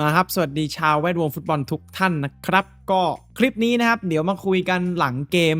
มาครับ สวัสดีชาวแวดวงฟุตบอลทุกท่านนะครับ ก็คลิปนี้นะครับ เดี๋ยวมาคุยกันหลังเกม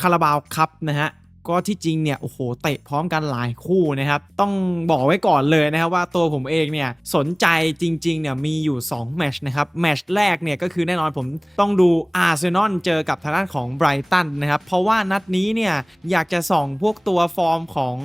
คาราบาวครับนะฮะ ก็ที่จริงเนี่ยโอ้โหเตะพร้อมกันหลายคู่นะครับ ต้องบอกไว้ก่อนเลยนะครับว่าตัวผมเองเนี่ยสนใจจริงๆเนี่ยมีอยู่2แมชนะครับแมชแรกเนี่ยก็คือแน่นอนผมต้องดูอาร์เซนอลเจอกับทางด้านของไบรตันนะครับ เพราะว่านัดนี้เนี่ยอยากจะส่องพวกตัวฟอร์มของ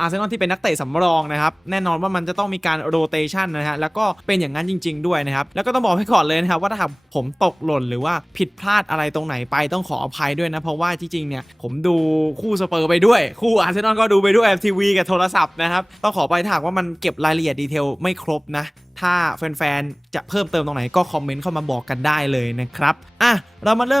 อาร์เซนอลที่เป็นนักเตะสำรองนะครับ แน่นอนว่ามันจะต้องมีการโรเตชันนะฮะแล้วก็เป็นอย่างนั้นจริง ๆ ด้วยนะครับแล้วก็ต้องบอกไว้ก่อนเลยนะครับว่าถ้าหากผมตกหล่นหรือว่าผิดพลาดอะไรตรงไหนไปต้องขออภัยด้วยนะเพราะว่าจริงๆเนี่ยผมดูคู่สเปอร์ไปด้วย คู่อาร์เซนอลก็ดูไปด้วยทีวีกับโทรศัพท์นะครับ ต้องขอไปถาหากว่ามันเก็บรายละเอียดดีเทลไม่ครบนะ ถ้าแฟนๆ จะเพิ่มเติมตรงไหนก็คอมเมนต์เข้ามาบอกกันได้เลยนะครับ อะ เรามาเริ่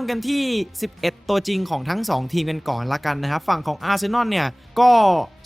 มกันที่ 11 ตัวจริงของทั้ง 2 ทีมกันก่อนละกันนะครับ ฝั่งของอาร์เซนอลเนี่ย ก็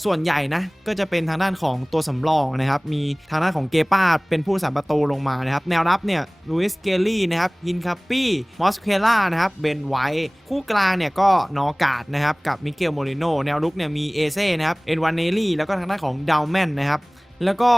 ส่วนใหญ่นะ ก็จะเป็นทางด้านของตัวสำรองนะครับ มีทางด้านของเกป้าเป็นผู้รักษาประตูลงมานะครับ แนวรับเนี่ยลูอิสเกลลี่นะครับยินคาปี้มอสเคล่านะครับเบนไวท์คู่กลางเนี่ยก็นอกาดนะครับกับมิเกลโมริโนแนวลุกเนี่ยมีเอเซ่นะครับเอ็นวานเนลลี่แล้วก็ทางด้านของดาวแมนนะครับ แล้วก็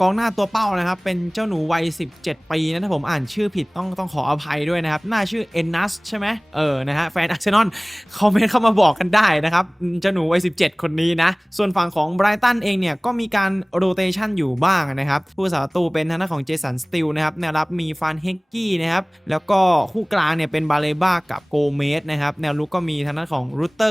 กองหน้าตัวเป้านะครับ เป็นเจ้าหนูวัย 17 ปีนะถ้าผมอ่านชื่อผิดต้องต้องขออภัยด้วยนะครับ หน่าชื่อเอนนัสใช่ไหมเออนะฮะแฟนอาร์เซนอลคอมเมนต์เข้ามาบอกกันได้นะครับ เจ้าหนูวัย 17 คนนี้นะ ส่วนฝั่งของไบรตันเองเนี่ย ก็มีการโรเตชันอยู่บ้างนะครับ ผู้สาประตูเป็นทางด้านของเจสันสติลนะครับแนวรับมีฟานเฮกกี้นะครับแล้วก็คู่กลางเนี่ยเป็นบาเลบ้ากับโกเมสนะครับแนวลุกก็มีทางด้านของรูเตอ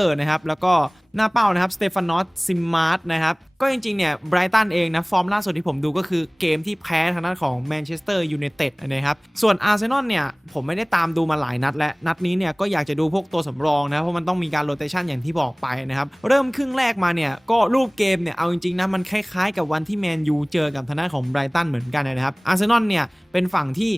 ร์นะครับแล้วก็หน้าเป้านะครับสเตฟานอสซิมมาร์ตนะครับ ก็จริงๆเนี่ยไบรตันเองนะ ฟอร์มล่าสุดที่ผมดูก็คือเกมที่แพ้ทางด้านของแมนเชสเตอร์ยูไนเต็ดนะครับ ส่วนอาร์เซนอลเนี่ย ผมไม่ได้ตามดูมาหลายนัดและนัดนี้เนี่ย ก็อยากจะดูพวกตัวสำรองนะ เพราะมันต้องมีการโรเตชันอย่างที่บอกไปนะครับ เริ่มครึ่งแรกมาเนี่ย ก็รูปเกมเนี่ย เอาจริงๆนะมันคล้ายๆ กับวันที่แมนยูเจอกับทางด้านของไบรตันเหมือนกันนะครับอาร์เซนอลเนี่ยเป็นฝั่งที่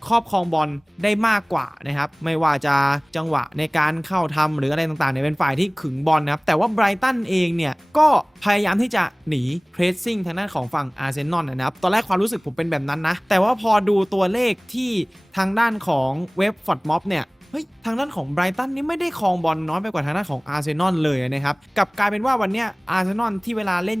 ครอบครองบอลได้มากกว่านะครับไม่ว่าจะจังหวะในการเข้าทำหรืออะไรต่างๆเนี่ยเป็นฝ่ายที่ขึงบอลนะครับแต่ว่าไบรตันเองเนี่ยก็พยายามที่จะหนีเพรสซิ่งทางด้านของฝั่งอาร์เซนอลนะครับ ตอนแรกความรู้สึกผมเป็นแบบนั้นนะ แต่ว่าพอดูตัวเลขที่ทางด้านของเว็บฟอร์ดม็อบเนี่ยเฮ้ยทางด้านของไบรตันนี่ไม่ได้ครองบอลน้อยไปกว่าทางด้านของอาร์เซนอลเลยนะครับกลับกลายเป็นว่าวันเนี้ยอาร์เซนอลที่เวลาเล่น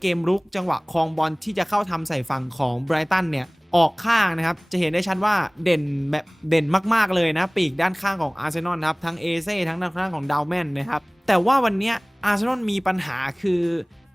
เกมรุก จังหวะครองบอลที่จะเข้าทำใส่ฝั่งของไบรตันเนี่ยออกข้างนะครับ จะเห็นได้ชัดว่าเด่นแบบเด่นมากๆเลยนะ ปีกด้านข้างของอาร์เซนอลนะครับทั้งเอเซ่ทั้งด้านข้างของดาวแมนนะครับแต่ว่าวันเนี้ยอาร์เซนอลมีปัญหาคือ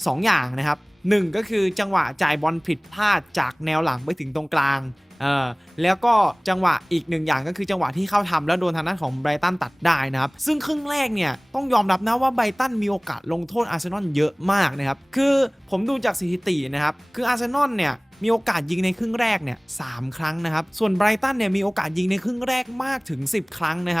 2อย่างนะครับหนึ่งก็คือจังหวะจ่ายบอลผิดพลาดจากแนวหลังไปถึงตรงกลางเออแล้วก็จังหวะอีกหนึ่งอย่างก็คือจังหวะที่เข้าทำแล้วโดนทางด้านของไบรตันตัดได้นะครับ ซึ่งครึ่งแรกเนี่ยต้องยอมรับนะว่าไบรตันมีโอกาสลงโทษอาร์เซนอลเยอะมากนะครับ คือผมดูจากสถิตินะครับ คืออาร์เซนอลเนี่ย มีโอกาสยิงในครึ่งแรกเนี่ยสามครั้งนะครับส่วนไบรตันเนี่ยมีโอกาสยิงในครึ่งแรกมากถึง 10 ครั้งนะค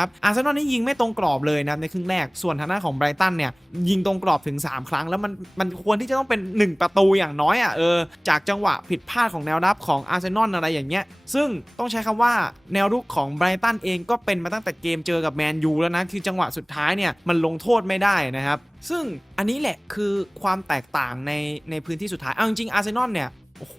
รับอาร์เซนอลนี่ยิงไม่ตรงกรอบเลยนะในครึ่งแรกส่วนทางด้านของไบรตันเนี่ยยิงตรงกรอบถึง 3 ครั้ง แล้วมันมันควรที่จะต้องเป็น 1 ประตูอย่างน้อยอะเออจากจังหวะผิดพลาดของแนวรับของอาร์เซนอลอะไรอย่างเงี้ยซึ่งต้องใช้คำว่าแนวรุกของไบรตันเองก็เป็นมาตั้งแต่เกมเจอกับแมนยูแล้วนะคือจังหวะสุดท้ายเนี่ยมันลงโทษไม่ได้นะครับซึ่งอันนี้แหละคือความแตกต่างในในพื้นที่สุดท้าย เอาจริงอาร์เซนอลเนี่ย โอ้โห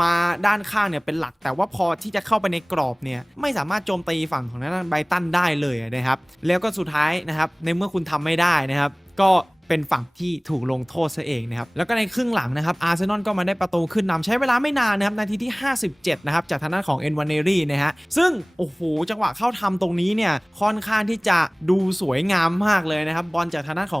มาด้านข้างเนี่ยเป็นหลัก แต่ว่าพอที่จะเข้าไปในกรอบเนี่ยไม่สามารถโจมตีฝั่งของด้านไบตันได้เลยนะครับ แล้วก็สุดท้ายนะครับในเมื่อคุณทำไม่ได้นะครับ ก็ เป็นฝั่งที่ถูกลงโทษซะเองนะครับแล้วก็ในครึ่งหลังนะครับอาร์เซนอลก็มาได้ประตูขึ้นนำใช้เวลาไม่นานนะครับนาทีที่ 57 นะครับจากทางด้านของเอ็นวานเนรี่นะฮะซึ่ง โอ้โห จังหวะเข้าทำตรงนี้เนี่ยค่อนข้างที่จะดูสวยงามมากเลยนะครับบอลจากทางด้านขอ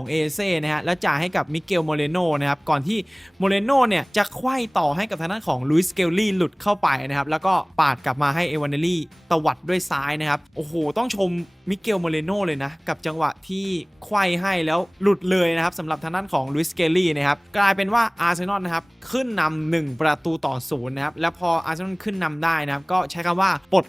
งเอเซ่นะฮะแล้วจ่ายให้กับมิเกลโมเรโนนะครับก่อนที่โมเรโนเนี่ยจะไขว้ต่อให้กับทางด้านของลุยส์เกลลี่หลุดเข้าไปนะครับแล้วก็ปาดกลับมาให้เอวานเนรี่ตวัดด้วยซ้ายนะครับโอ้โหต้องชม มิเกลโมเรโนเลยนะ กับจังหวะที่ไขว้ให้แล้วหลุดเลยนะครับสำหรับทางด้านของลุยส์เกลลี่นะครับ กลายเป็นว่าอาร์เซนอลนะครับ ขึ้นนำหนึ่งประตูต่อศูนย์นะครับ แล้วพออาร์เซนอลขึ้นนำได้นะครับ ก็ใช้คำว่าปลด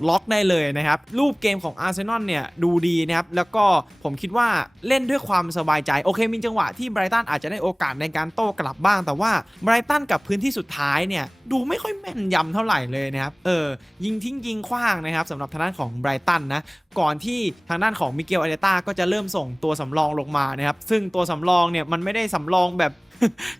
ล็อกได้เลยนะครับ รูปเกมของอาร์เซนอลเนี่ยดูดีนะครับ แล้วก็ผมคิดว่าเล่นด้วยความสบายใจ โอเค มีจังหวะที่ไบรตันอาจจะได้โอกาสในการโต้กลับบ้าง แต่ว่าไบรตันกับพื้นที่สุดท้ายเนี่ยดูไม่ค่อยแม่นยำเท่าไหร่เลยนะครับ เออยิงทิ้งยิงขว้างนะครับสำหรับทางด้านของไบรตันนะก่อนที่ทางด้านของมิเกลอาเดต้าก็จะเริ่มส่งตัวสำรองลงมานะครับ ซึ่งตัวสำรองเนี่ยมันไม่ได้สำรองแบบ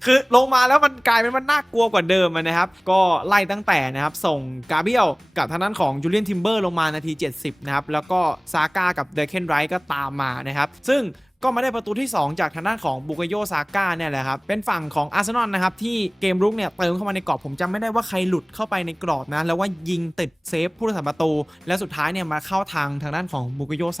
คือลงมาแล้วมันกลายเป็นมันน่ากลัวกว่าเดิมนะครับ ก็ไล่ตั้งแต่นะครับ ส่งกาเบียลกับทางด้านของจูเลียนทิมเบอร์ลงมานาที 70 นะครับ แล้วก็ซาก้ากับเดเคนไรท์ก็ตามมานะครับ ซึ่ง ก็มาได้ประตูที่ 2 จากทางด้านของบุกโยซาก้าเนี่ยแหละครับ เป็นฝั่งของอาร์เซนอลนะครับที่เกมรุกเนี่ยเติมเข้ามาในกรอบผมจำไม่ได้ว่าใครหลุดเข้าไปในกรอบนะแล้วว่ายิงติดเซฟผู้รักษาประตู และสุดท้ายเนี่ยมาเข้าทางทางด้านของบุกโยซ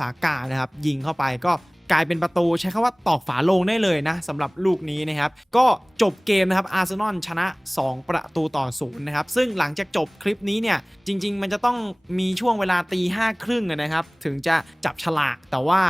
าก้านะครับยิงเข้าไปก็ กลายเป็นประตูใช้คำว่าตอกฝาโลงได้เลยนะสำหรับลูกนี้นะครับ ก็จบเกมนะครับอาร์เซนอลชนะ 2 ประตูต่อศูนย์นะครับ ซึ่งหลังจากจบคลิปนี้เนี่ย จริง ๆ มันจะต้องมีช่วงเวลาตีห้าครึ่งนะครับ ถึงจะจับฉลากแต่ว่า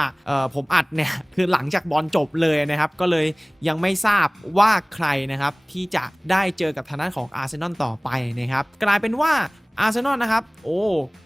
ผมอัดเนี่ย คือหลังจากบอลจบเลยนะครับ ก็เลยยังไม่ทราบว่าใครนะครับ ที่จะได้เจอกับทางด้านของอาร์เซนอลต่อไปนะครับ กลายเป็นว่า อาร์เซนอลนะครับ โอ้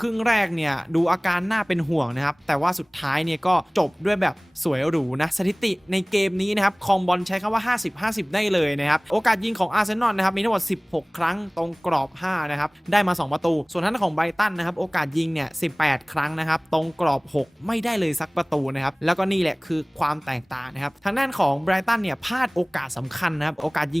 ครึ่งแรกเนี่ย ดูอาการน่าเป็นห่วงนะครับ แต่ว่าสุดท้ายเนี่ยก็จบด้วยแบบสวยหรูนะ สถิติในเกมนี้นะครับ คองบอลใช้คำว่า 50-50 ได้เลยนะครับ โอกาสยิงของอาร์เซนอลนะครับ มีทั้งหมด 16 ครั้งตรงกรอบ 5 นะครับ ได้มา 2 ประตู ส่วนท่านของไบรตันนะครับ โอกาสยิงเนี่ย 18 ครั้งนะครับ ตรงกรอบ 6 ไม่ได้เลยสักประตูนะครับ แล้วก็นี่แหละคือความแตกต่างนะครับ ทางด้านของไบรตันเนี่ยพลาดโอกาสสำคัญนะครับ โอกาสยิ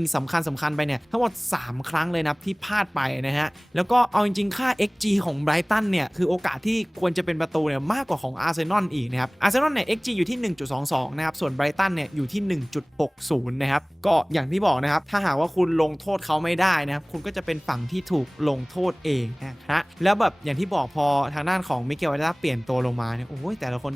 งสำคัญสำคัญไปเนี่ยทั้งหมด 3 ครั้งเลยนะที่พลาดไปนะฮะ แล้วก็เอาจจริงค่า XG ของไบรตันเนี่ย คือโอกาสที่ควรจะเป็นประตูเนี่ยมากกว่าของอาร์เซนอลอีกนะครับ อาร์เซนอลเนี่ย XG อยู่ที่ 1.22 นะครับ ส่วนไบรตันเนี่ยอยู่ที่ 1.60 นะครับ ก็อย่างที่บอกนะครับ ถ้าหากว่าคุณลงโทษเขาไม่ได้นะครับ คุณก็จะเป็นฝั่งที่ถูกลงโทษเองนะฮะ แล้วแบบอย่างที่บอกพอทางด้านของมิเกลวาตาเปลี่ยนตัวลงมาเนี่ย โอ้ยแต่ละคน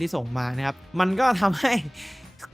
ที่ส่งมานะครับ มันก็ทำให้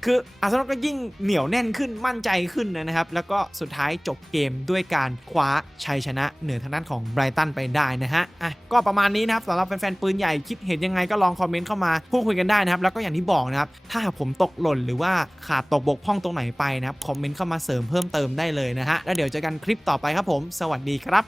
คืออาร์เซนอลก็ยิ่งเหนียวแน่นขึ้นมั่นใจขึ้นนะครับ แล้วก็สุดท้ายจบเกมด้วยการคว้าชัยชนะเหนือทางด้านของไบรตันไปได้นะฮะอะก็ประมาณนี้นะครับสำหรับแฟนๆปืนใหญ่คิดเห็นยังไงก็ลองคอมเมนต์เข้ามาพูดคุยกันได้นะครับ แล้วก็อย่างที่บอกนะครับ ถ้าผมตกหล่นหรือว่าขาดตกบกพร่องตรงไหนไปนะครับคอมเมนต์เข้ามาเสริมเพิ่มเติมได้เลยนะฮะแล้วเดี๋ยวเจอกันคลิปต่อไปครับผม สวัสดีครับ